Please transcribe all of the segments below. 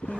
People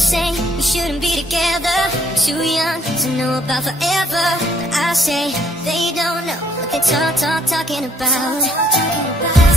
say we shouldn't be together. Too young to know about forever. But I say they don't know what they talk, talk, talking about.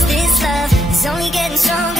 This love is only getting stronger,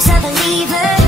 Cause I believe her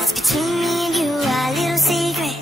It's between me and you, a little secret.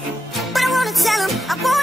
But I wanna tell him, I wanna